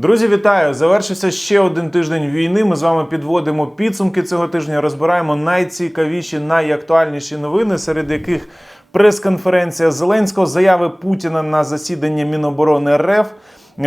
Друзі, вітаю! Завершився ще один тиждень війни. Ми з вами підводимо підсумки цього тижня. Розбираємо найцікавіші, найактуальніші новини, серед яких прес-конференція Зеленського, заяви Путіна на засідання Міноборони РФ.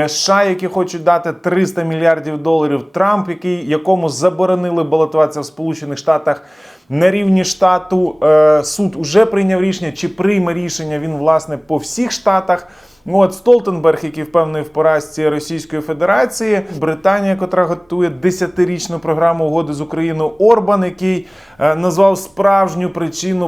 США, які хочуть дати 300 мільярдів доларів, Трамп, який, якому заборонили балотуватися в Сполучених Штатах на рівні штату. Е, суд уже прийняв рішення, чи прийме рішення він власне по всіх штатах. Ну, От Столтенберг, який впевнений в поразці Російської Федерації, Британія, котра готує десятирічну програму угоди з Україною, Орбан, який е, назвав справжню причину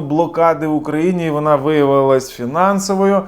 блокади в Україні, і вона виявилась фінансовою.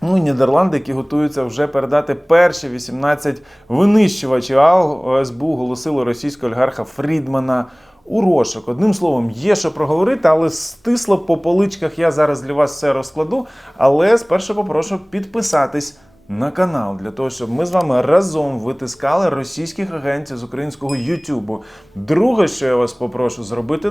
Ну і Нідерланди, які готуються вже передати перші 18 винищувачів. А ОСБУ оголосило російського олігарха Фрідмана у розшук. Одним словом, є що проговорити, але стисло по поличках я зараз для вас все розкладу. Але спершу попрошу підписатись на канал для того, щоб ми з вами разом витискали російських агентів з українського Ютубу. Друге, що я вас попрошу, зробити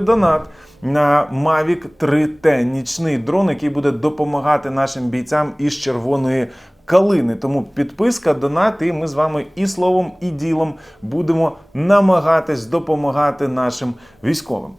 донат на Mavic 3T, нічний дрон, який буде допомагати нашим бійцям із червоної. Калини, тому підписка, донат, і ми з вами і словом, і ділом будемо намагатись допомагати нашим військовим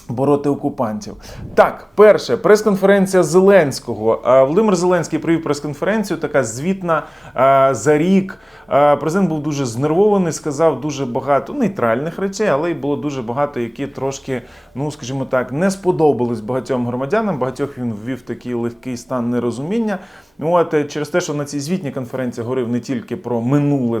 бороти окупантів. Так, перше, прес-конференція Зеленського. Е, Володимир Зеленський провів прес-конференцію, така звітна е, за рік. Е, Президент був дуже знервований, сказав дуже багато нейтральних речей, але й було дуже багато, які трошки, ну скажімо так, не сподобались багатьом громадянам. Багатьох він ввів такий легкий стан нерозуміння. От через те, що на цій звітній конференції говорив не тільки про минуле,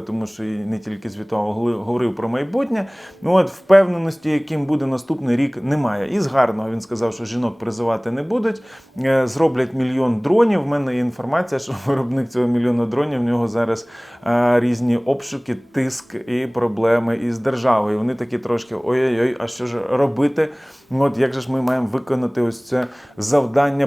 тому що і не тільки звітував, говорив про майбутнє. Ну от впевненості, яким буде наступний рік, немає. І з гарного він сказав, що жінок призивати не будуть. Е, Зроблять мільйон дронів. В мене є інформація, що виробник цього мільйона дронів в нього зараз е, різні обшуки, тиск і проблеми із державою. Вони такі трошки ой-ой-ой, а що ж робити? Ну, От як же ж ми маємо виконати ось це завдання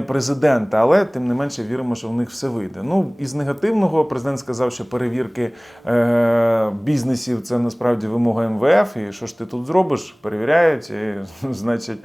президента, але тим не менше віримо, що в них все вийде. Ну із негативного президент сказав, що перевірки е- бізнесів це насправді вимога МВФ. І що ж ти тут зробиш? Перевіряють, і, значить.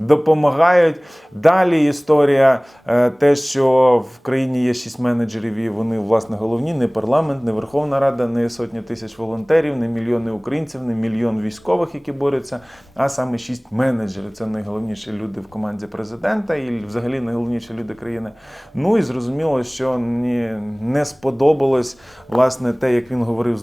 Допомагають. Далі історія, е, те, що в країні є шість менеджерів, і вони власне головні, не парламент, не Верховна Рада, не сотні тисяч волонтерів, не мільйони українців, не мільйон військових, які борються, а саме шість менеджерів. Це найголовніші люди в команді президента і взагалі найголовніші люди країни. Ну і зрозуміло, що ні, не сподобалось власне те, як він говорив з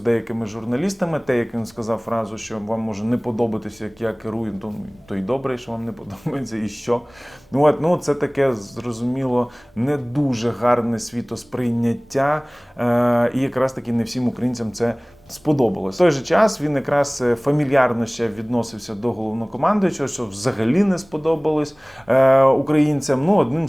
деякими журналістами, те, як він сказав фразу, що вам може не подобатися, як я керую, то, то й добре, що вам не подобається, і що. Ну, от, ну це таке зрозуміло не дуже гарне світосприйняття. Е, і якраз таки не всім українцям це сподобалось. В той же час він якраз е, фамільярно ще відносився до головнокомандуючого, що взагалі не сподобалось е, українцям. Ну, одним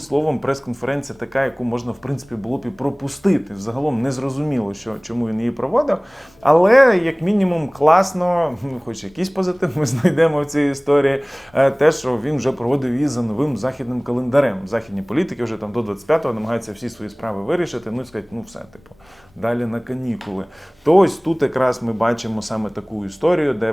словом, прес-конференція така, яку можна в принципі було б і пропустити. Взагалом не зрозуміло, що чому він її проводив. Але як мінімум класно, ну, хоч якийсь позитив ми знайдемо в цій історії. е, Те, що він вже проводив її за новим західним календарем. Західні політики вже там до 25-го намагаються всі свої справи вирішити. Ну і сказати, ну все, типу, далі на канікули. То ось тут якраз ми бачимо саме таку історію, де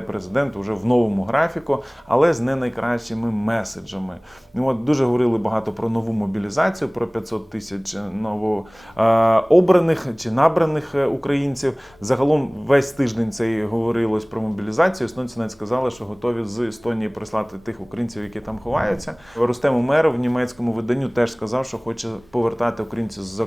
президент вже в новому графіку, але з не найкращими меседжами. Ну, от дуже говорили багато про нову мобілізацію, про 500 тисяч новообраних чи набраних е, українців. Загалом весь тиждень це говорилось про мобілізацію. Естонці навіть сказали, що готові з Естонії прислати тих українців, які там ховаються. Рустем Умеров в німецькому виданню теж сказав, що хоче повертати українців з-за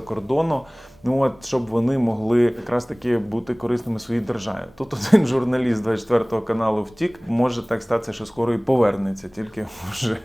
кордону. Ну от щоб вони могли якраз таки бути корисними своїй державі. Тут один журналіст 24 каналу втік. Може так статися, що скоро і повернеться, тільки вже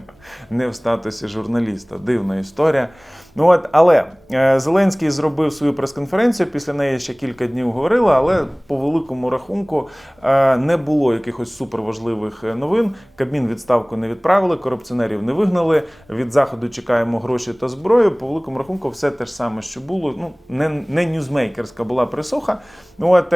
не в статусі журналіста. Дивна історія. Ну от, але е, Зеленський зробив свою прес-конференцію. Після неї ще кілька днів говорили, але по великому рахунку е, не було якихось суперважливих е, новин. Кабмін відставку не відправили, корупціонерів не вигнали. Від заходу чекаємо гроші та зброю. По великому рахунку, все те ж саме, що було. Ну не, не ньюзмейкерська була присуха. Ну от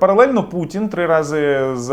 паралельно Путін три рази з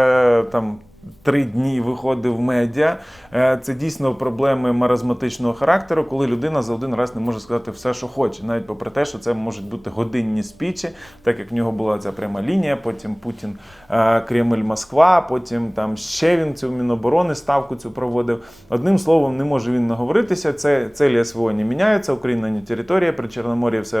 там. Три дні виходив медіа. Е, Це дійсно проблеми маразматичного характеру, коли людина за один раз не може сказати все, що хоче, навіть попри те, що це можуть бути годинні спічі, так як в нього була ця пряма лінія. Потім Путін е, Кремль Москва, потім там ще він цю Міноборони ставку цю проводив. Одним словом, не може він наговоритися. Це цілі СВО не міняються. Україна не територія, при Чорномор'ї все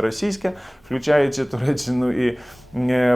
російське, включаючи Туреччину і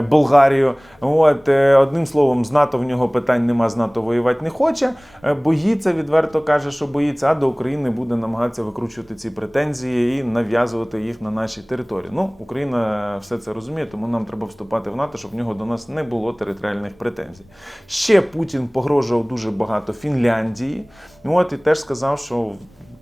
Болгарію. От е, одним словом, з НАТО в нього питань нема, з НАТО воювати не хоче. Е, Боїться, відверто каже, що боїться, а до України буде намагатися викручувати ці претензії і нав'язувати їх на нашій території. Ну, Україна все це розуміє, тому нам треба вступати в НАТО, щоб в нього до нас не було територіальних претензій. Ще Путін погрожував дуже багато Фінляндії. От і теж сказав, що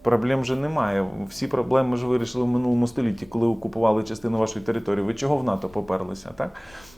проблем вже немає. Всі проблеми ж вирішили в минулому столітті, коли окупували частину вашої території. Ви чого в НАТО поперлися? Так?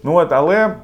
Ну от, але.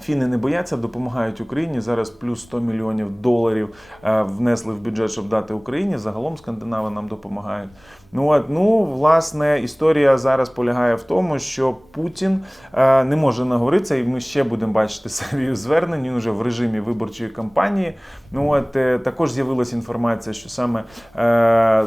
Фіни не бояться, допомагають Україні. Зараз плюс 100 мільйонів доларів е, внесли в бюджет, щоб дати Україні. Загалом скандинави нам допомагають. Ну от ну власне історія зараз полягає в тому, що Путін е, не може наговоритися, і ми ще будемо бачити серію звернень. Він вже в режимі виборчої кампанії. Ну от е, також з'явилася інформація, що саме е,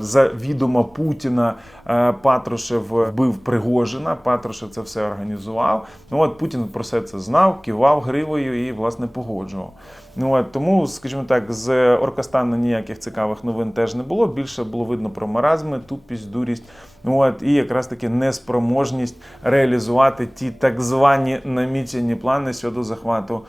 за відома Путіна е, Патрушев вбив Пригожина. Патрушев це все організував. Ну от Путін про все це знав, кивав гривою і власне погоджував. Ну от тому, скажімо так, з Оркостану ніяких цікавих новин теж не було. Більше було видно про маразми, тупість, дурість. Ну от і якраз таки неспроможність реалізувати ті так звані намічені плани щодо захвату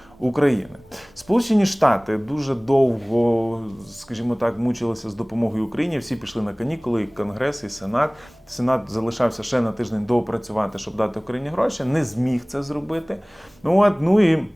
України. Сполучені Штати дуже довго, скажімо так, мучилися з допомогою Україні. Всі пішли на канікули, і Конгрес, і Сенат. Сенат залишався ще на тиждень доопрацювати, щоб дати Україні гроші. Не зміг це зробити. Ну от ну і.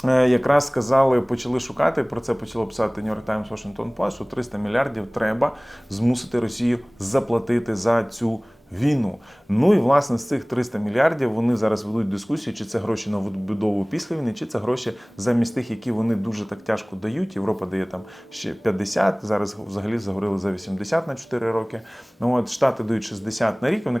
Е, Якраз сказали, почали шукати про це почало писати New York Times, Washington Post, що 300 мільярдів треба змусити Росію заплатити за цю війну. Ну і власне з цих 300 мільярдів вони зараз ведуть дискусію, чи це гроші на відбудову після війни, чи це гроші замість тих, які вони дуже так тяжко дають. Європа дає там ще 50, зараз взагалі заговорили за 80 на 4 роки. Ну от Штати дають 60 на рік. Вони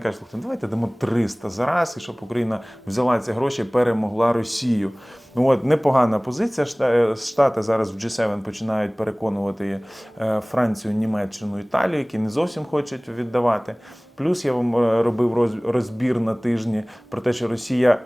кажуть, слухайте, давайте дамо 300 зараз, і щоб Україна взяла ці гроші, перемогла Росію. Ну от непогана позиція. Шта- Штати зараз в G7 починають переконувати е, Францію, Німеччину, Італію, які не зовсім хочуть віддавати. Плюс я вам е, робив роз- розбір на тижні про те, що Росія.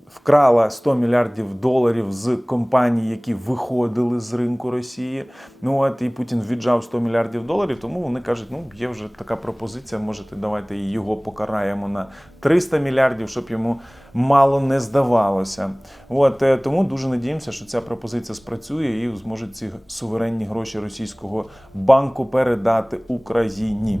Вкрала 100 мільярдів доларів з компаній, які виходили з ринку Росії. Ну от і Путін віджав 100 мільярдів доларів. Тому вони кажуть, ну є вже така пропозиція. Можете давайте його покараємо на 300 мільярдів, щоб йому мало не здавалося. От е, тому дуже надіємося, що ця пропозиція спрацює і зможуть ці суверенні гроші російського банку передати Україні.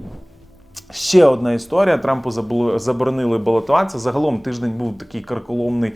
Ще одна історія. Трампу заборонили балотуватися. Загалом тиждень був такий карколомний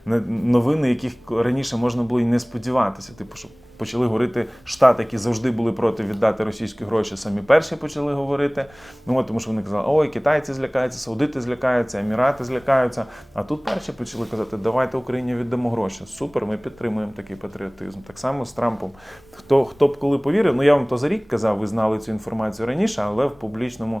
новини, яких раніше можна було і не сподіватися. Типу, що почали говорити штати, які завжди були проти віддати російські гроші, самі перші почали говорити. Ну от тому, що вони казали, ой, китайці злякаються, саудити злякаються, емірати злякаються. А тут перші почали казати, давайте Україні віддамо гроші. Супер, ми підтримуємо такий патріотизм. Так само з Трампом. Хто хто б коли повірив? Ну я вам то за рік казав, ви знали цю інформацію раніше, але в публічному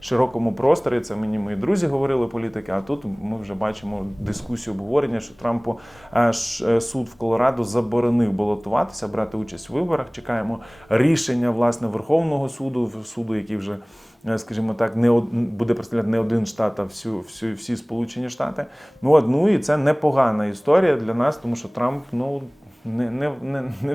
широкому просторі це мені мої друзі говорили політики. А тут ми вже бачимо дискусію обговорення, що Трампу аж е, суд в Колорадо заборонив балотуватися, брати участь в виборах. Чекаємо рішення власне Верховного суду, суду, який вже. е, Скажімо так, не од... буде представляти не один штат, а всю, всю, всі Сполучені Штати. Ну, от, ну і це непогана історія для нас, тому що Трамп ну, не, не, не, не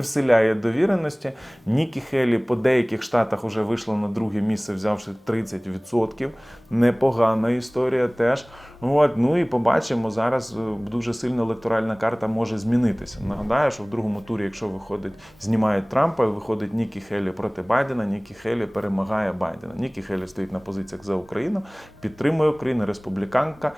вселяє довіреності. Нікі Хелі по деяких штатах вже вийшла на друге місце, взявши 30%. Непогана історія теж. От, ну і побачимо зараз е, дуже сильно електоральна карта може змінитися. Нагадаю, що в другому турі, якщо виходить, знімають Трампа, виходить Нікі Хелі проти Байдена. Нікі Хелі перемагає Байдена. Нікі Хелі стоїть на позиціях за Україну, підтримує Україну, республіканка,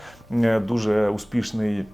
е, дуже успішний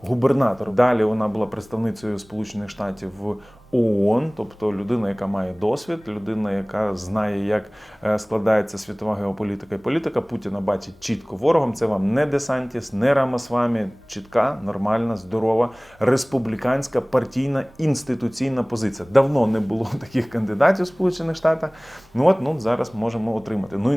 губернатор. Далі вона була представницею Сполучених Штатів в ООН, тобто людина, яка має досвід, людина, яка знає, як е, складається світова геополітика і політика. Путіна бачить чітко ворогом. Це вам не Десантіс, не Рамасвамі. Чітка, нормальна, здорова, республіканська партійна інституційна позиція. Давно не було таких кандидатів в Сполучених Штатах. Ну от ну зараз можемо отримати. Ну і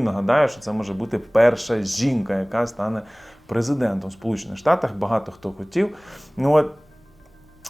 нагадаю, що це може бути перша жінка, яка стане президентом Сполучених Штатах. Багато хто хотів. Ну от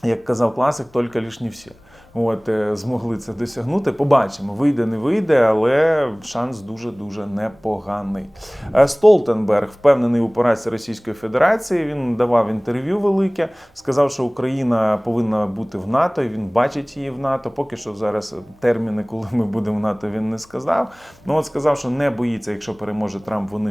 як казав класик, тільки лиш не всі. От, е, змогли це досягнути. Побачимо, вийде, не вийде, але шанс дуже дуже непоганий. Е, Столтенберг впевнений у поразці Російської Федерації. Він давав інтерв'ю велике, сказав, що Україна повинна бути в НАТО, і він бачить її в НАТО. Поки що зараз терміни, коли ми будемо в НАТО, він не сказав. Ну от сказав, що не боїться, якщо переможе Трамп, вони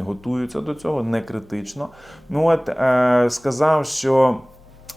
готуються до цього, не критично. Ну от е, сказав, що.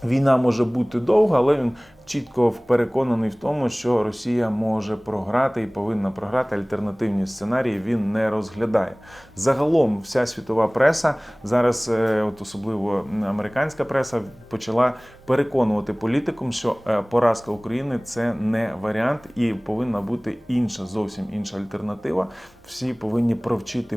Війна може бути довга, але він чітко переконаний в тому, що Росія може програти і повинна програти. Альтернативні сценарії він не розглядає. Загалом, вся світова преса зараз, е, от особливо американська преса, почала переконувати політикам, що е, поразка України це не варіант, і повинна бути інша, зовсім інша альтернатива. Всі повинні провчити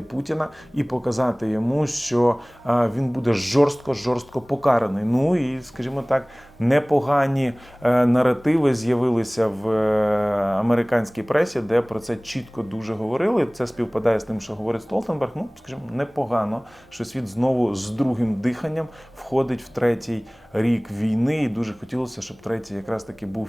Путіна і показати йому, що е, він буде жорстко, жорстко покараний. Ну і, скажімо так, непогані е, наративи з'явилися в е, американській пресі, де про це чітко дуже говорили. Це співпадає з тим, що говорить Столтенберг. Ну, скажімо, непогано, що світ знову з другим диханням входить в третій рік війни. І дуже хотілося, щоб третій якраз таки був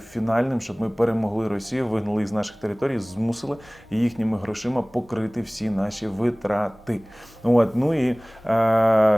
фінальним, щоб ми перемогли Росію, вигнали з наших територій, змусили їхніми грошима покрити всі наші витрати. От ну і е,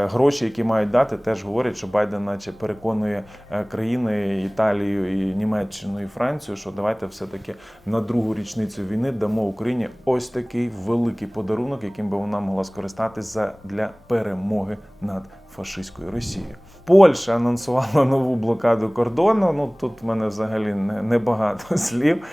гроші, які мають дати, теж говорять, що Байден, наче переконує е, країни Італію і Німеччину і Францію, що давайте все-таки на другу річницю війни дамо Україні ось такий великий подарунок, яким би вона могла скористатися для перемоги над фашистською Росією. Польща анонсувала нову блокаду кордону. Ну тут в мене взагалі не- багато слів.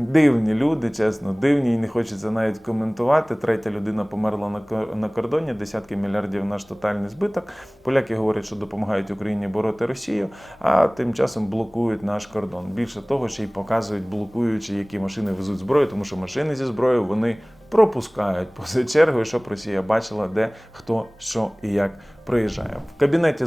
Дивні люди, чесно, дивні і не хочеться навіть коментувати. Третя людина померла на кордоні, десятки мільярдів наш тотальний збиток. Поляки говорять, що допомагають Україні бороти Росію, а тим часом блокують наш кордон. Більше того, ще й показують, блокуючи, які машини везуть зброю, тому що машини зі зброєю вони пропускають поза чергою, щоб Росія бачила, де хто, що і як приїжджає. В кабінеті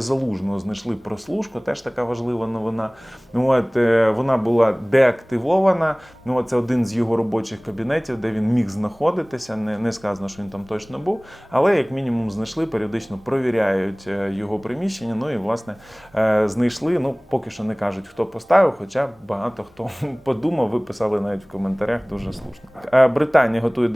залужного знайшли прослушку, теж така важлива новина. Ну, От, е, вона була деактивована. Ну, це один з його робочих кабінетів, де він міг знаходитися. Не, не сказано, що він там точно був, але як мінімум знайшли, періодично провіряють е, його приміщення. Ну і власне е, знайшли. Ну, поки що не кажуть, хто поставив, хоча багато хто подумав, ви писали навіть в коментарях дуже слушно. Британія готує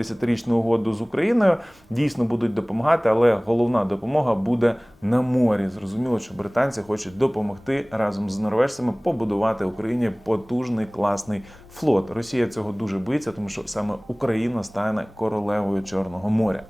10-річну угоду з Україною. Дійсно будуть допомагати, але головна допомога буде на морі. Зрозуміло, що британці хочуть допомогти разом з норвежцями побудувати Україні потужний класний флот. Росія цього дуже боїться, тому що саме Україна стане королевою Чорного моря.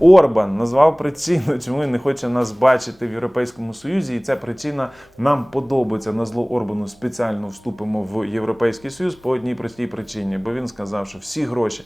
Орбан назвав причину, чому він не хоче нас бачити в Європейському Союзі, і ця причина нам подобається на зло Орбану. Спеціально вступимо в Європейський Союз по одній простій причині, бо він сказав, що всі гроші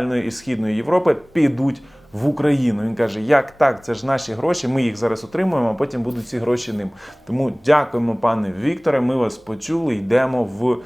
центральної і східної Європи підуть. В Україну він каже, як так, це ж наші гроші. Ми їх зараз отримуємо, а потім будуть ці гроші ним. Тому дякуємо, пане Вікторе. Ми вас почули. Йдемо в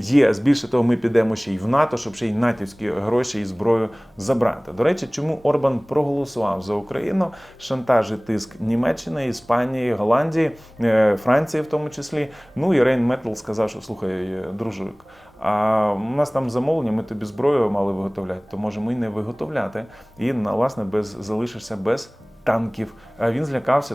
ЄС. Більше того, ми підемо ще й в НАТО, щоб ще й натівські гроші і зброю забрати. До речі, чому Орбан проголосував за Україну? Шантаж і тиск Німеччини, Іспанії, Голландії, е, Франції, в тому числі. Ну і Рейн Метл сказав, що слухай, е, дружик. А у нас там замовлення, ми тобі зброю мали виготовляти, то можемо і не виготовляти. І власне без залишишся без танків. А він злякався,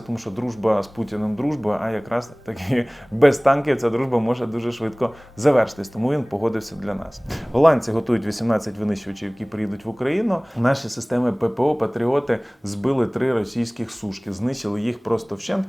тому що дружба з Путіним дружба, а якраз таки без танків ця дружба може дуже швидко завершитись. Тому він погодився для нас. Голландці готують 18 винищувачів, які приїдуть в Україну. Наші системи ППО Патріоти збили три російських сушки, знищили їх просто вщент,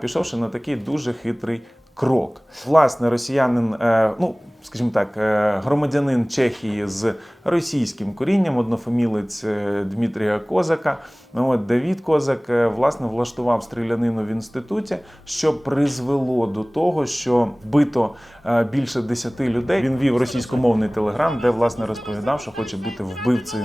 пішовши на такий дуже хитрий крок. Власне, росіянин, е, ну скажімо так, е, громадянин Чехії з російським корінням, однофамілець е, Дмитрія Козака. Ну, от Давід Козак е, власне влаштував стрілянину в інституті, що призвело до того, що вбито е, більше 10 людей. Він вів російськомовний телеграм, де власне розповідав, що хоче бути вбивцею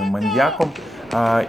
маньяком.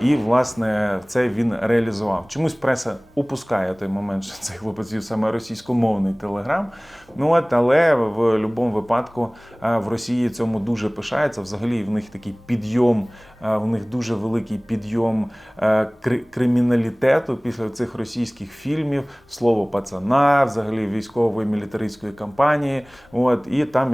І власне це він реалізував. Чомусь преса упускає той момент, що цей хлопець вів саме російськомовний телеграм. Ну от, але в будь-якому випадку в Росії цьому дуже пишається. Взагалі в них такий підйом, е, в них дуже великий підйом е, криміналітету після цих російських фільмів, слово пацана, взагалі військової мілітаристської кампанії. От і там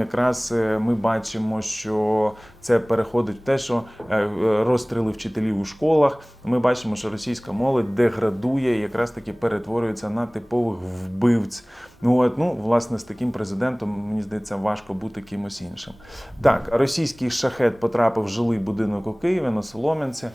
якраз е, ми бачимо, що це переходить в те, що е, е, розстріли вчителів у школах. Ми бачимо, що російська молодь деградує і якраз таки перетворюється на типових вбивць. Ну от ну власне з таким президентом мені здається важко бути кимось іншим. Так, російський шахет потрапив в жилий будинок у Києві на Солом'янці,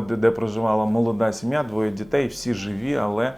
де проживала молода сім'я, двоє дітей, всі живі, але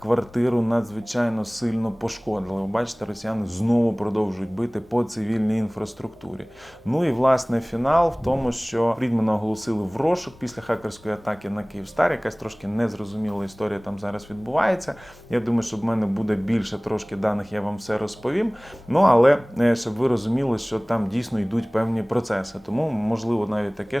квартиру надзвичайно сильно пошкодили. Ви бачите, росіяни знову продовжують бити по цивільній інфраструктурі. Ну і власне фінал в тому, що Фрідмана оголосили в розшук після хакерської атаки на Київстар. Якась трошки незрозуміла історія там зараз відбувається. Я думаю, що в мене буде більше трошки даних, я вам все розповім. Ну але е, щоб ви розуміли, що там дійсно йдуть певні процеси. Тому можливо навіть таке,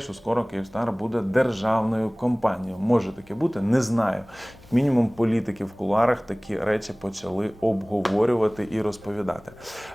що скоро Київстар буде державною компанією. Може таке бути, не знаю. Як мінімум, політики в кулуарах такі речі почали обговорювати і розповідати.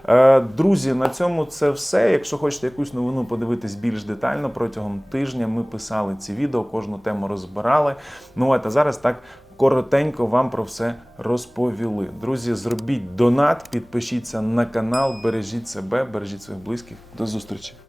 Е, Друзі, на цьому це все. Якщо хочете якусь новину подивитись більш детально протягом тижня, ми писали ці відео, кожну тему розбирали. Ну а зараз так. Коротенько вам про все розповіли. Друзі, зробіть донат, підпишіться на канал, бережіть себе, бережіть своїх близьких. До зустрічі!